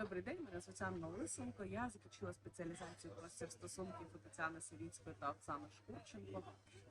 Добрий день, мене звуть Лисенко. Я закінчила спеціалізацію простір стосунків у Тетяни Савіцької та Оксани Шкурченко.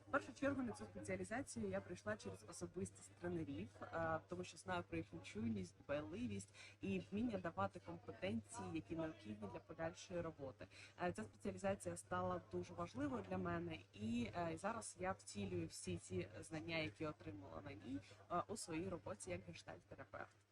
В першу чергу на цю спеціалізацію я прийшла через особистість тренерів, е, тому що знаю про їхню чуйність, дбайливість і вміння давати компетенції, які необхідні для подальшої роботи. Е, Ця спеціалізація стала дуже важливою для мене, і е, зараз я втілюю всі ці знання, які отримала на ній у своїй роботі як гештальт-терапевт.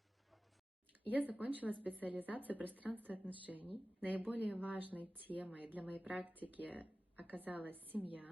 Я закончила специализацию пространства отношений. Наиболее важной темой для моей практики оказалась семья.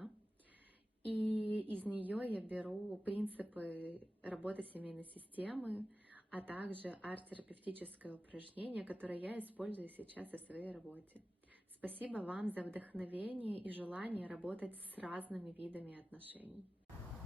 И из нее я беру принципы работы семейной системы, а также арт-терапевтическое упражнение, которое я использую сейчас в своей работе. Спасибо вам за вдохновение и желание работать с разными видами отношений.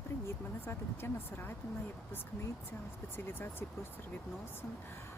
Привіт, мене звати Тетяна Сарапіна, я випускниця спеціалізації простір відносин, а,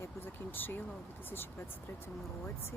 Яку закінчила у 2023 році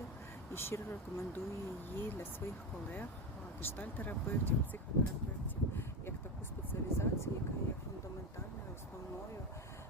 і щиро рекомендую її для своїх колег, гештальтерапевтів, психотерапевтів, як таку спеціалізацію, яка є фундаментальною, основною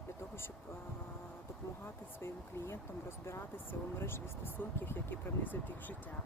для того, щоб допомагати своїм клієнтам розбиратися у мережі стосунків, які пронизують їх життя.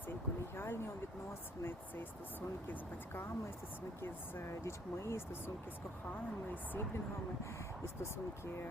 Це і колегіальні відносини, це і стосунки з батьками, стосунки з дітьми, стосунки з коханими, з сіблінгами, і стосунки е,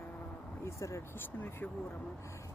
із ієрархічними фігурами.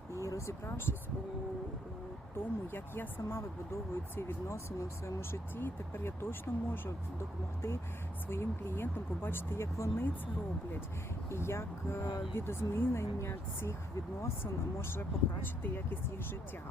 І розібравшись у, у тому, як я сама вибудовую ці відносини у своєму житті, тепер я точно можу допомогти своїм клієнтам побачити, як вони це роблять, і як е, відозмінення цих відносин може покращити якість їх життя.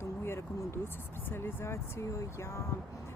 Тому я рекомендую цю спеціалізацію. Я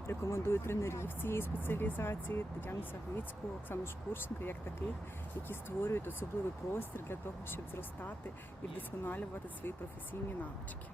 рекомендую тренерів цієї спеціалізації Тетяну Савицьку, Оксану Шкурченко, як таких, які створюють особливий простір для того, щоб зростати і вдосконалювати свої професійні навички.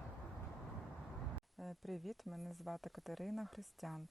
Е, Привіт, мене звати Катерина Христян.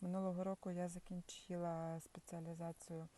Минулого року я закінчила спеціалізацію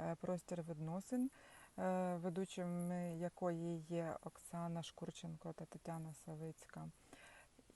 е, простір відносин, е, ведучими якої є Оксана Шкурченко та Тетяна Савицька.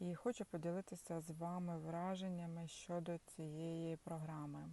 І хочу поділитися з вами враженнями щодо цієї програми.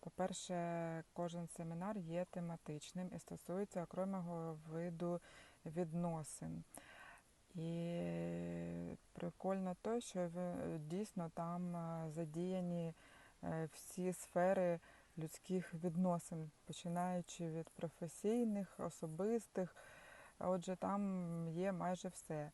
По-перше, кожен семінар є тематичним і стосується окремого виду відносин. І прикольно те, що дійсно там е, задіяні е, всі сфери людських відносин, починаючи від професійних, особистих. Отже, там є майже все.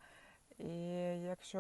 І якщо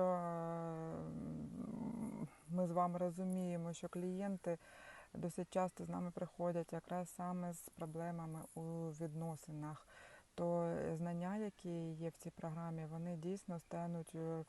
ми з вами розуміємо, що клієнти досить часто з нами приходять якраз саме з проблемами у відносинах, то знання, які є в цій програмі, вони дійсно стануть е,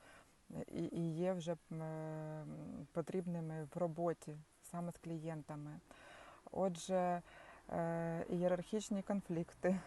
і є вже е, потрібними в роботі саме з клієнтами. Отже, е, ієрархічні конфлікти,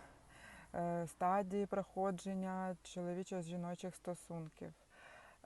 стадії проходження чоловічо-жіночих стосунків,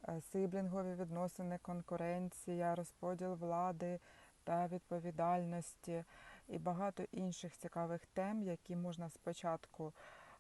е, сиблінгові відносини, конкуренція, розподіл влади та відповідальності і багато інших цікавих тем, які можна спочатку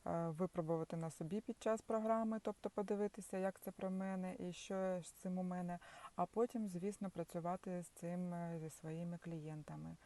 е, випробувати на собі під час програми, тобто подивитися, як це про мене і що з цим у мене, а потім, звісно, працювати з цим е, зі своїми клієнтами.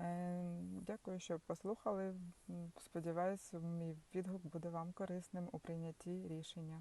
Е, Дякую, що послухали. Сподіваюся, мій відгук буде вам корисним у прийнятті рішення.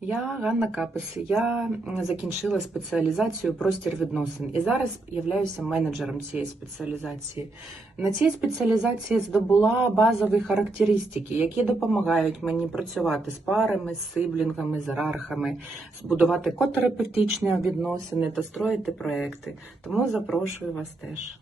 Я Ганна Капис. Я закінчила спеціалізацію простір відносин і зараз являюся менеджером цієї спеціалізації. На цій спеціалізації здобула базові характеристики, які допомагають мені працювати з парами, з сиблінгами, з арархами, збудувати котерапевтичні відносини та строїти проекти. Тому запрошую вас теж.